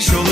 ateş olur.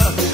love.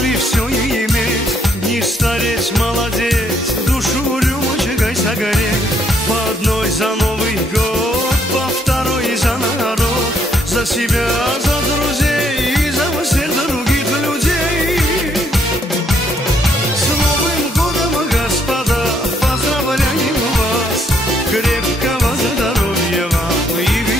liefst zo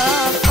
love.